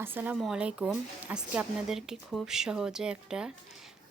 আসসালামু আলাইকুম। আজকে আপনাদেরকে খুব সহজে একটা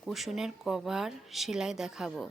কুশনের কভার সেলাই দেখাবো।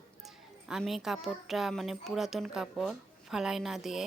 আমি কাপড়টা মানে পুরাতন কাপড় ফালাই না দিয়ে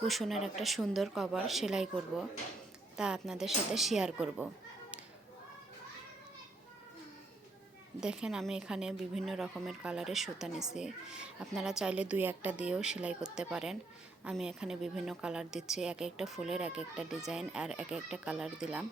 কুশনের একটা সুন্দর কভার সেলাই করব। তা আপনাদের সাথে শেয়ার করব। দেখেন, আমি এখানে বিভিন্ন রকমের কালারের সুতা নিছি। আপনারা চাইলে দুই একটা দিয়েও সেলাই করতে পারেন। আমি এখানে বিভিন্ন কালার দিচ্ছি, এক একটা ফুলের, এক একটা ডিজাইন, আর এক একটা কালার দিলাম।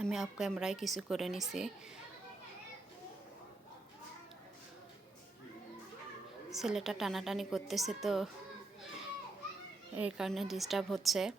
আমি অফ ক্যামেরায় কিছু করে নিছি। ছেলেটা টানাটানি করতেছে তো, এই কারণে ডিস্টার্ব হচ্ছে।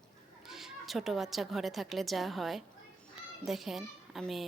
ছোট বাচ্চা ঘরে থাকলে যা হয়। দেখেন আমি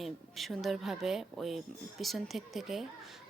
সুন্দরভাবে ওই পিছন থেকে থেকে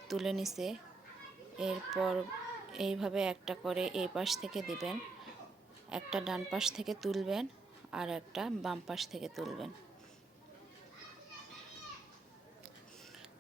তুলে নিছে। এরপর এইভাবে একটা করে এই পাশ থেকে দিবেন, একটা ডান পাশ থেকে তুলবেন আর একটা বাম পাশ থেকে তুলবেন।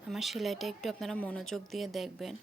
আমার সেলাইটা একটু আপনারা মনোযোগ দিয়ে দেখবেন,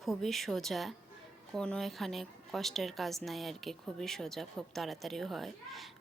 খুবই সোজা। কোনো এখানে কষ্টের কাজ নাই আর কি, খুবই সোজা, খুব তাড়াতাড়িও হয়,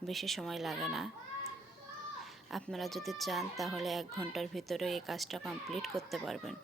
বেশি সময় লাগে না। আপনারা যদি চান, তাহলে এক ঘণ্টার ভিতরে এই কাজটা কমপ্লিট করতে পারবেন।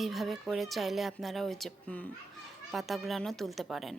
এইভাবে করে চাইলে আপনারা ওই যে পাতাগুলানো তুলতে পারেন।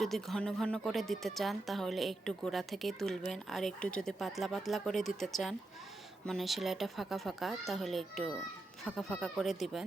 যদি ঘন ঘন করে দিতে চান, তাহলে একটু গোড়া থেকেই তুলবেন। আর একটু যদি পাতলা পাতলা করে দিতে চান মানে সেলাইটা ফাঁকা ফাঁকা, তাহলে একটু ফাঁকা ফাঁকা করে দিবেন।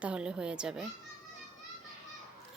তাহলে হয়ে যাবে।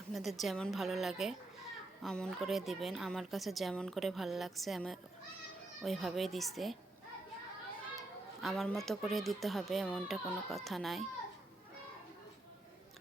আপনাদের যেমন ভালো লাগে, অমন করে দিবেন। আমার কাছে যেমন করে ভালো লাগছে, আমি ওইভাবেই দিছে। আমার মতো করে দিতে হবে, এমনটা কোনো কথা নাই।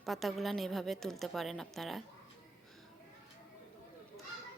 পাতাগুলান এভাবে তুলতে পারেন আপনারা।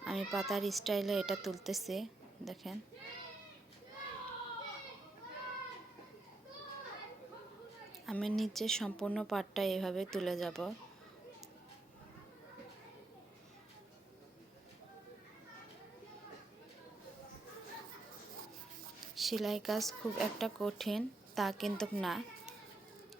আমি পাতার স্টাইলে এটা তুলতেছি, দেখেন। আমি নিচে সম্পূর্ণ পাটটা এভাবে তুলে যাব। সেলাই কাজ খুব একটা কঠিন, তা কিন্তু না।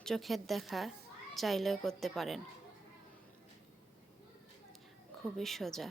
চোখের দেখা চাইলেও করতে পারেন। খুবই সোজা।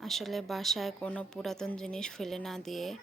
আসলে বাসায় কোনো পুরাতন জিনিস ফেলে না দিয়ে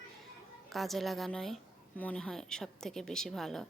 কাজে লাগানোই মনে হয় সব থেকে বেশি ভালো।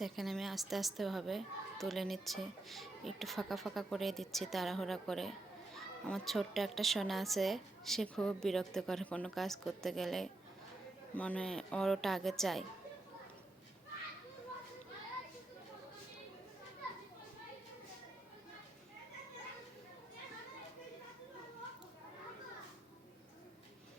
দেখেন আমি আস্তে আস্তেভাবে তুলে নিচ্ছি। একটু ফাঁকা ফাঁকা করে দিচ্ছি, তাড়াহুড়া করে। আমার ছোট্ট একটা সোনা আছে, সে খুব বিরক্ত করে কোনো কাজ করতে গেলে। মনে ওর ওটা আগে চাই।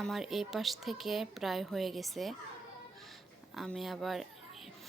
আমার এই পাশ থেকে প্রায় হয়ে গেছে। আমি আবার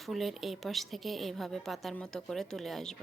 ফুলের এই পাশ থেকে এইভাবে পাতার মতো করে তুলে আসব।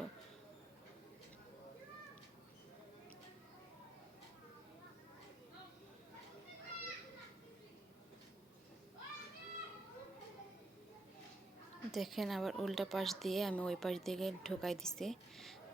দেখেন আবার উল্টা পাশ দিয়ে আমি ওই পাশ দিকে ঢোকাই দিছি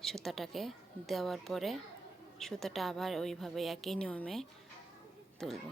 সুতাটাকে। দেওয়ার পরে সুতাটা আবার ওইভাবে একই নিয়মে তুলব।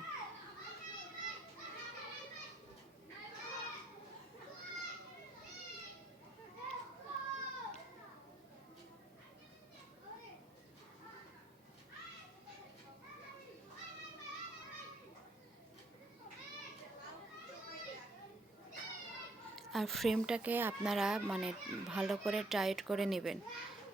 আর ফ্রেমটাকে আপনারা মানে ভালো করে টাইট করে নেবেন।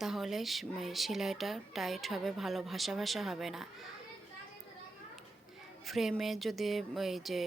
তাহলে সেলাইটা টাইট হবে, ভালো ভাসা ভাসা হবে না। ফ্রেমে যদি ওই যে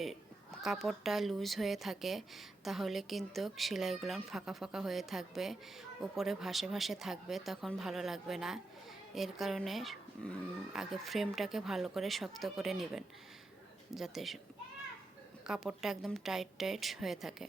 কাপড়টা লুজ হয়ে থাকে, তাহলে কিন্তু সেলাইগুলো ফাঁকা ফাঁকা হয়ে থাকবে, উপরে ভাসে ভাসে থাকবে, তখন ভালো লাগবে না। এর কারণে আগে ফ্রেমটাকে ভালো করে শক্ত করে নেবেন, যাতে কাপড়টা একদম টাইট টাইট হয়ে থাকে।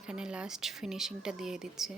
এখানে লাস্ট ফিনিশিংটা দিয়ে দিচ্ছে।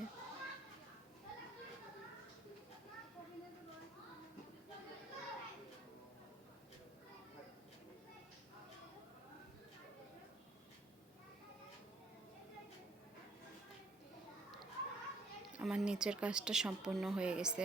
আমার নিচের কাজটা সম্পূর্ণ হয়ে গেছে।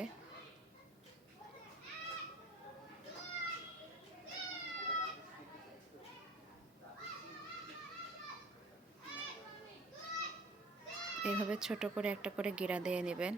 ছোট করে একটা করে গিরা দিয়ে নেবেন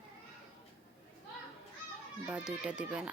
বা দুইটা দিবেন।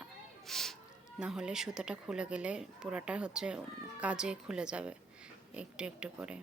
না হলে সুতাটা খুলে গেলে পুরাটা হচ্ছে কাজে খুলে যাবে একটু একটু করে।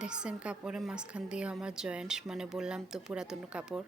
দেখছেন কাপড়ের মাঝখান দিয়ে আমার জয়েন্ট মানে বললাম তো পুরাতন কাপড়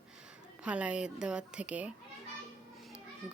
ফালাই দেওয়ার থেকে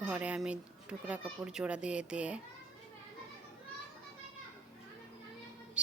ঘরে আমি টুকরা কাপড় জোড়া দিয়ে দিয়ে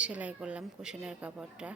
সেলাই করলাম কুশনের কাপড়টা।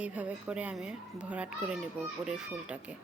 এইভাবে করে আমি ভরাট করে নেব উপরের ফুলটাকে।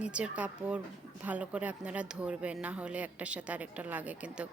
নিচের কাপড় ভালো করে আপনারা ধরবেন, না হলে একটার সাথে আরেকটা লাগে, কিন্তু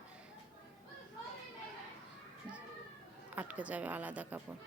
আটকে যাবে আলাদা কাপড়।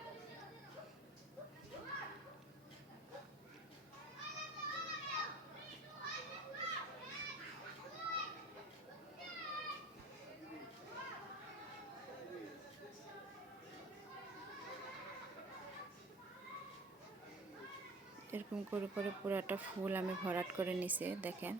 এরকম করে করে পুরাটা ফুল আমি ভরাট করে নিছি, দেখেন।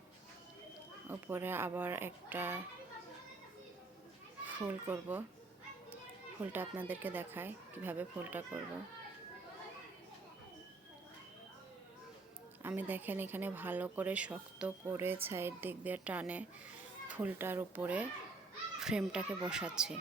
উপরে আবার একটা ফুল করব। ফুলটা আপনাদেরকে দেখাই, কীভাবে ফুলটা করব। আমি দেখেন এখানে ভালো করে শক্ত করে সাইড দিক দিয়ে টানে ফুলটার উপরে ফ্রেমটাকে বসাচ্ছি।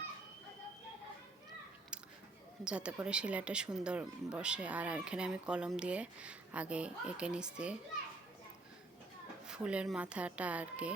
যাতে করে সেলাইটা সুন্দর বসে। আর এখানে আমি কলম দিয়ে আগে এঁকে নিচ্ছি। ফুলের মাথাটা আর কি,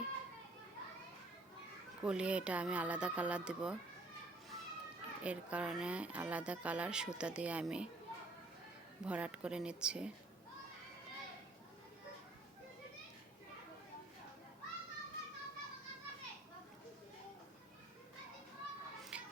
কলিয়ে এটা আমি আলাদা কালার দিব। এর কারণে আলাদা কালার সুতা দিয়ে আমি ভরাট করে নিচ্ছি।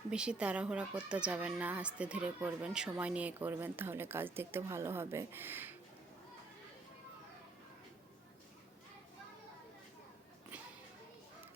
বেশি তাড়াহুড়া করতে যাবেন না আস্তে ধীরে করবেন, সময় নিয়ে করবেন, তাহলে কাজ দেখতে ভালো হবে।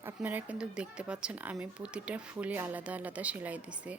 আপনারা কিন্তু দেখতে পাচ্ছেন আমি প্রতিটা ফুলই আলাদা আলাদা সেলাই দিছি।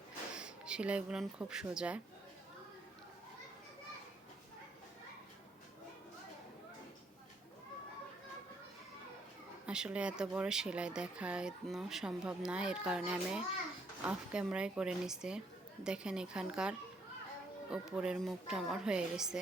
সেলাইগুলো খুব সোজা। আসলে এত বড় সেলাই দেখানো সম্ভব না এর কারণে আমি অফ ক্যামেরায় করে নিছে। দেখেন এখানকার উপরের মুখটা আমার হয়ে গেছে।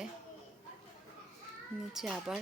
নিচে আবার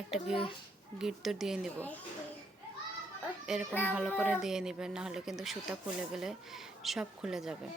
একটা গিট তো দিয়ে নিব। এরকম ভালো করে দিয়ে নেবেন নাহলে কিন্তু সুতা খুলে গেলে সব খুলে যাবে।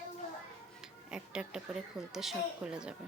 একটা একটা করে খুলতে সব খুলে যাবে।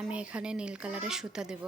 আমি এখানে নীল কালারের সুতা দেব।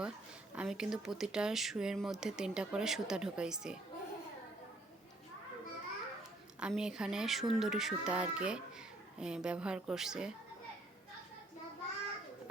আমি কিন্তু প্রতিটা শুয়ের মধ্যে তিনটা করে সুতা ঢোকাইছি। আমি এখানে সুন্দরী সুতা আর কি ব্যবহার করছে।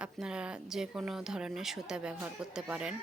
আপনারা যে কোনো ধরনের সুতা ব্যবহার করতে পারেন।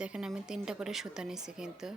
দেখেন আমি তিনটা করে সুতা নিছি কিন্তু।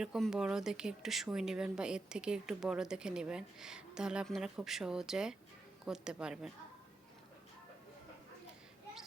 এরকম বড় দেখে একটু সই নেবেন বা এর থেকে একটু বড় দেখে নেবেন, তাহলে আপনারা খুব সহজে করতে পারবেন।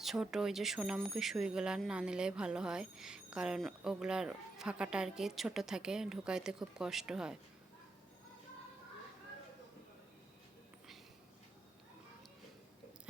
ছোট ওই যে সোনামুখী সুইগুলা না নিলেই ভালো হয়, কারণ ওগুলার ফাঁকাটা আর কি ছোটো থাকে, ঢুকাইতে খুব কষ্ট হয়।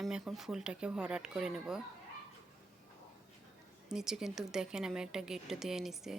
আমি এখন ফুলটাকে ভরাট করে নেব। নিচে কিন্তু দেখেন আমি একটা গিট্টু দিয়ে নিছি।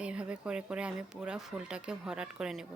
এইভাবে করে করে আমি পুরো ফুলটাকে ভরাট করে নেব।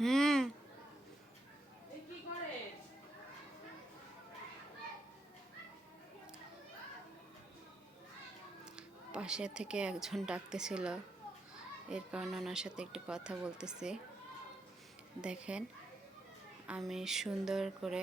হুম। পাশে থেকে একজন ডাকতেছিল। এর কারণে ওনার সাথে একটু কথা বলতেছি। দেখেন, আমি সুন্দর করে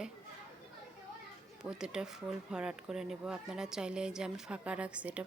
প্রতিটা ফুল ভরাট করে নেব। আপনারা চাইলে এই যে আমি ফাঁকা রাখছি, এটা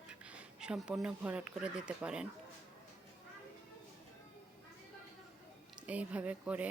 সম্পূর্ণ ভরাট করে দিতে পারেন। এইভাবে করে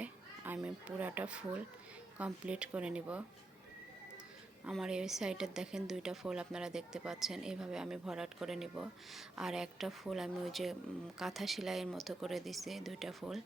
আমি পুরাটা ফুল কমপ্লিট করে নিব। আমার এই সাইডে দেখেন দুইটা ফুল আপনারা দেখতে পাচ্ছেন, এইভাবে আমি ভরাট করে নিব। আর একটা ফুল আমি ওই যে কাঁথা সেলাইয়ের মতো করে দিছি, দুইটা ফুল।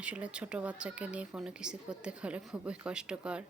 আসলে ছোট বাচ্চাকে নিয়ে কোনো কিছু করতে হলে খুবই কষ্টকর।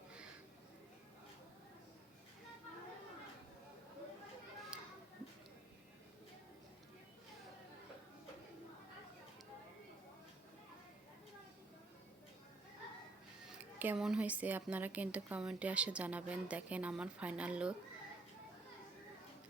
কেমন হয়েছে? আপনারা কিন্তু কমেন্টে আসে জানাবেন। দেখেন আমার ফাইনাল লুক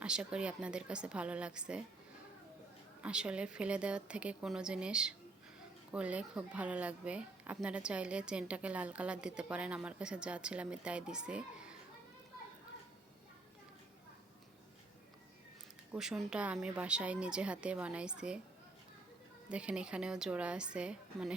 আশা করি আপনাদের কাছে ভালো লাগছে। আসলে ফেলে দেওয়ার থেকে কোনো জিনিস করলে খুব ভালো লাগবে। আপনারা চাইলে চেনটাকে লাল কালার দিতে পারেন, আমার কাছে যা ছিল আমি তাই দিছি। কুশনটা আমি বাসায় নিজে হাতে বানাইছি। দেখেন এখানেও জোড়া আছে মানে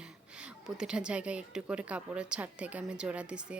প্রতিটা জায়গায় একটু করে কাপড়ের ছাদ থেকে আমি জোড়া দিছি,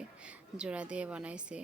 জোড়া দিয়ে বানাইছি।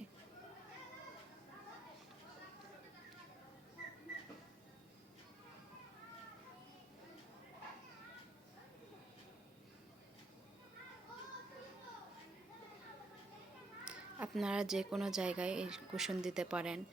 আপনারা যে কোনো জায়গায় এই কুশন দিতে পারেন,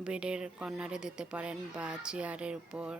বেডের কর্নারে দিতে পারেন বা চেয়ারের উপর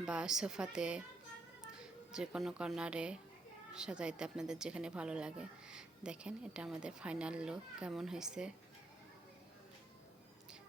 বা সোফাতে যে কোনো কর্নারে সাজাইতে আপনাদের যেখানে ভালো লাগে। দেখেন, এটা আমাদের ফাইনাল লুক, কেমন হয়েছে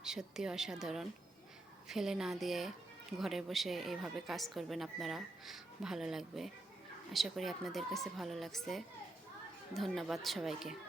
সত্যি অসাধারণ। ফেলে না দিয়ে ঘরে বসে এইভাবে কাজ করবেন আপনারা, ভালো লাগবে। আশা করি আপনাদের কাছে ভালো লাগছে। ধন্যবাদ সবাইকে।